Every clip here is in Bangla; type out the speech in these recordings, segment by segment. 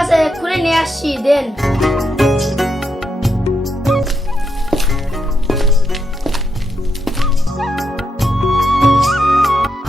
আছে এক্ষুনি নিয়ে আসছি দেন।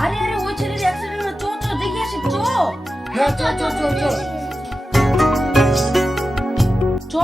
আরে আরে ওই ছেলের অ্যাক্সিডেন্ট হলো। চো চো দেখে আসি চো। হ্যাঁ চো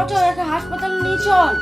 চো একে হাসপাতালে নিয়ে চল।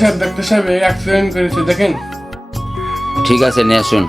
সাহেব ডাক্তার সাহেব এই অ্যাক্সিডেন্ট করেছে দেখেন। ঠিক আছে নিয়ে আসুন।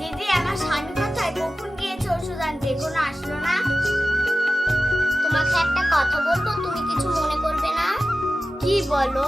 দিদি আমার স্বামী কোথায়? কখন গিয়েছে ওষুধ আনতে? কোনো আসলো না? তোমাকে একটা কথা বলব তুমি কিছু মনে করবে না? কি বলো?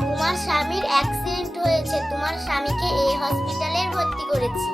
তোমার স্বামীর অ্যাক্সিডেন্ট হয়েছে তোমার স্বামীকে এই হসপিটালে ভর্তি করেছি।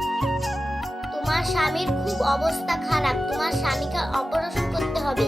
তোমার স্বামীর খুব অবস্থা খারাপ তোমার স্বামীকে অপারেশন করতে হবে।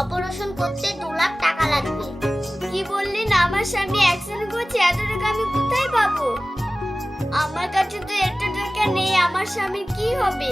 অপারেশন করতে দু লাখ টাকা লাগবে। কি বললেন আমার স্বামী অ্যাক্সিডেন্ট করছে এত টাকা আমি কোথায় পাবো? আমার কাছে তো এত টাকা নেই আমার স্বামীর কি হবে?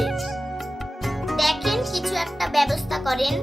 দেখেন কিছু একটা ব্যবস্থা করেন।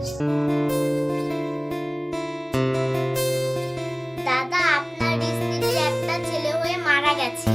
দাদা আপনার স্ত্রী একটা ছেলে হয়ে মারা গেছে।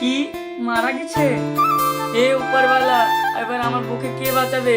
কি? মারা গেছে? এ উপরওয়ালা এবার আমার বুকে কে বাঁচাবে?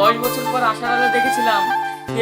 দশ বছর পর আসার আলো দেখেছিলাম।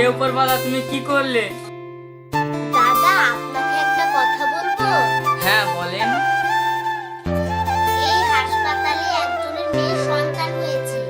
এ উপরওয়ালা তুমি কি করলে? দাদা আপনাকে একটা কথা বলব? হ্যাঁ বলেন। এই হাসপাতালে একজনের মেয়ের সন্তান হয়েছে।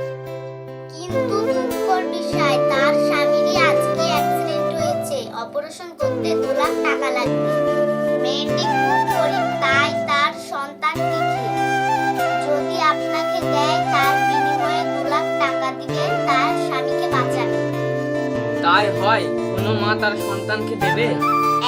কিন্তু দুঃখর বিষয় তার স্বামীরই আজকে অ্যাক্সিডেন্ট হয়েছে। অপারেশন করতে দু লাখ টাকা লাগবে। মেয়েটি খুব গরিব তাই তার সন্তান দেখে যদি আপনাকে দেয় তাই হয় কোনো মা তার সন্তানকে দেবে?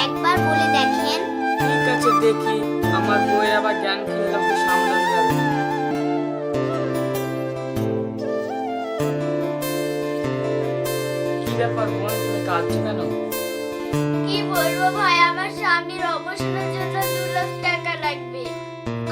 একবার বলে দেখেন। ঠিক আছে দেখি। আমার বইয়ের আবার জ্ঞান ওকে সামলানো যাবে কি ব্যাপার বোন তুমি কাঁদছো কেন? কি বলব ভাই আমার স্বামীর অপারেশনের জন্য দু লাখ টাকা লাগবে।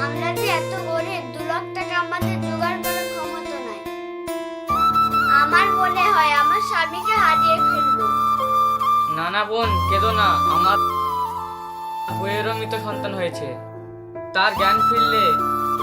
আমরা যে এত গরিব দু লাখ টাকা আমাদের জোগাড় করার ক্ষমতা নাই। আমার মনে হয় আমার স্বামীকে হারিয়ে না না বোন, কেঁদো না। আমার বইয়েরও মৃত সন্তান হয়েছে। তার জ্ঞান ফিরলে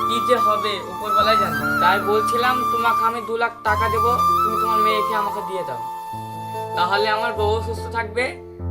কি যে হবে, উপরবেলায় জানে তাই বলছিলাম, তোমাকে আমি দু লাখ টাকা দেবো, তুমি তোমার মেয়েকে আমাকে দিয়ে দাও। তাহলে আমার বউ সুস্থ থাকবে,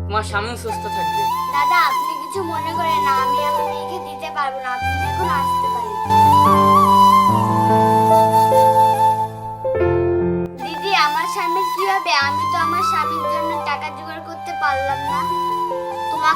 তোমার স্বামীও সুস্থ থাকবে। দাদা, আপনি কিছু মনে করেন না, আমি আমার মেয়েকে দিতে পারব না। আপনি এখন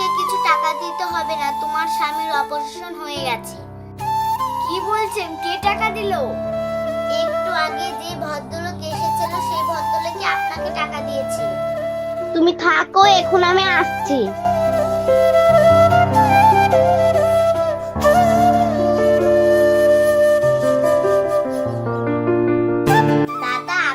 তোমাকে কিছু টাকা দিতে হবে না, তোমার স্বামীর অপারেশন হয়ে গেছে। কি বলছেন? কে টাকা দিল? একটু আগে যে ভদ্রলোক এসেছিল, সেই ভদ্রলোকই আপনাকে টাকা দিয়েছে। তুমি থাকো, এখন আমি আসছি।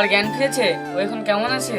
ওর জ্ঞান ফিরেছে ও এখন কেমন আছে?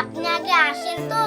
আপনি আগে আসেন তো।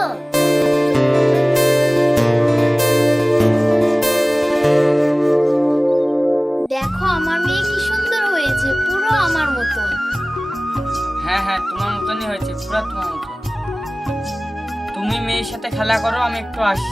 দেখো আমার মেয়ে কি সুন্দর হয়েছে পুরো আমার মতন। হ্যাঁ হ্যাঁ তোমার মতনই হয়েছে পুরো তোমার মতন। তুমি মেয়ের সাথে খেলা করো আমি একটু আসি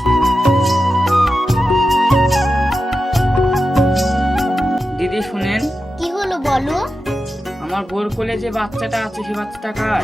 দিদি শুনেন। কি হলো বলো? আমার বোর কোলে যে বাচ্চাটা আছে, সে বাচ্চাটা কার?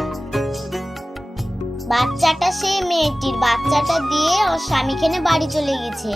বাচ্চাটা সেই মেয়েটির। বাচ্চাটা দিয়ে ওর স্বামীখানে বাড়ি চলে গেছে।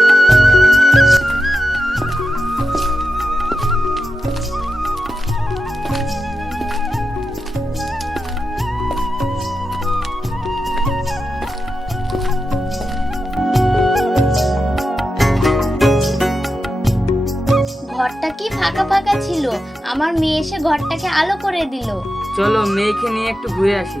আমার মেয়ে এসে ঘরটাকে আলো করে দিল। চলো মেয়েকে নিয়ে একটু ঘুরে আসি।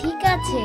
ঠিক আছে।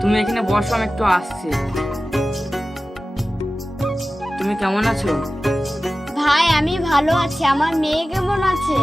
তুমি এখানে বসো আমি একটু আসছি। তুমি কেমন আছো? ভাই আমি ভালো আছি। আমার মেয়ে কেমন আছে?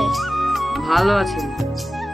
ভালো আছে।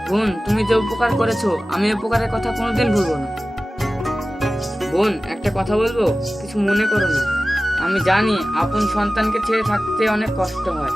বোন তুমি যে উপকার করেছ আমি উপকারের কথা কোনোদিন ভুলবো না। বোন একটা কথা বলব? কিছু মনে করো না। আমি জানি আপন সন্তানকে ছেড়ে থাকতে অনেক কষ্ট হয়।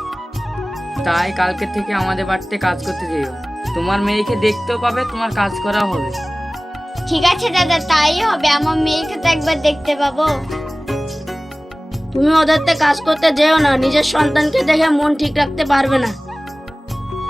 তাই কালকে থেকে আমাদের বাড়িতে কাজ করতে যেও। তোমার মেয়েকে দেখতেও পাবে তোমার কাজ করাও হবে। ঠিক আছে দাদা তাই হবে। আমার মেয়েকে তো একবার দেখতে পাবো। তুমি ওদেরতে কাজ করতে যেও না। নিজের সন্তানকে দেখে মন ঠিক রাখতে পারবে না।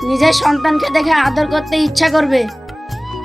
নিজের সন্তানকে দেখে আদর করতে ইচ্ছা করবে।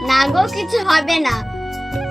না গো কিছু হবে না।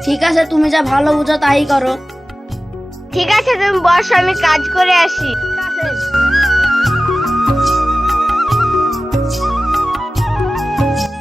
ঠিক আছে তুমি যা ভালো বুঝো তাই করো। ঠিক আছে তুমি বসো আমি কাজ করে আসি।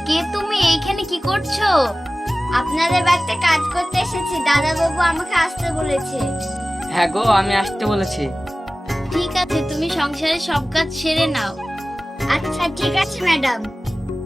কে তুমি? এইখানে কি করছ? আপনাদের বাড়িতে কাজ করতে এসেছি। দাদা বাবু আমাকে আসতে বলেছে। হ্যাঁ গো আমি আসতে বলেছি। ঠিক আছে তুমি সংসারের সব কাজ সেরে নাও। আচ্ছা ঠিক আছে ম্যাডাম।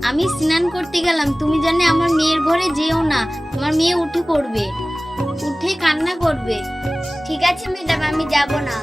আমি স্নান করতে গেলাম তুমি জানে আমার মেয়ের ঘরে যেও না তোমার মেয়ে উঠে পড়বে। উঠে কান্না করবে। ঠিক আছে ম্যাডাম আমি যাব না।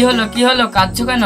কি হলো কি হলো? কাঁদছো কেন?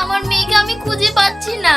আমার মেয়েকে আমি খুঁজে পাচ্ছি না।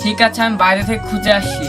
ঠিক আছে আমি বাইরে থেকে খুঁজে আসছি।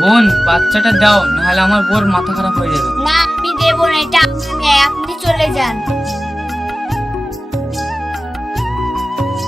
বোন বাচ্চাটা দাও নাহলে আমার বোর মাথা খারাপ হয়ে যাবে। না আমি দেব না এটা মেয়ে আপনি চলে যান।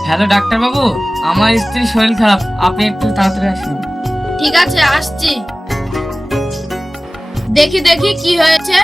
হ্যালো ডাক্তার বাবু আমার স্ত্রীর শরীর খারাপ। আপনি একটু তাড়াতাড়ি আসুন। ঠিক আছে আসছি। দেখি দেখি কি হয়েছে।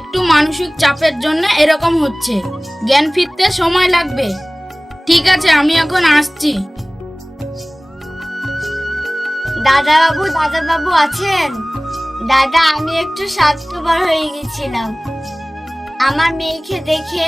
একটু মানসিক চাপের জন্য এরকম হচ্ছে। জ্ঞান ফিরতে সময় লাগবে। ঠিক আছে, আমি এখন আসছি। দাদা বাবু দাদা বাবু আছেন? দাদা, আমি একটু স্বার্থপর হয়ে গেছিলাম। আমার মেয়েকে দেখে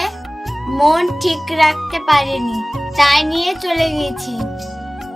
মন ঠিক রাখতে পারিনি। তাই নিয়ে চলে গেছি।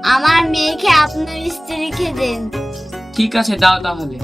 আমার মেয়েকে আপনার স্ত্রীকে দেন। ঠিক আছে দাও তাহলে।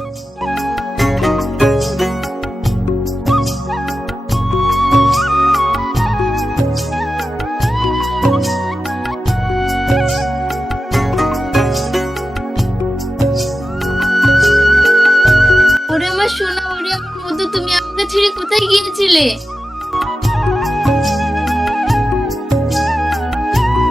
ওরে আমার সোনা ওরে আমার মতো তুমি আমাকে ছেড়ে কোথায় গিয়েছিলে?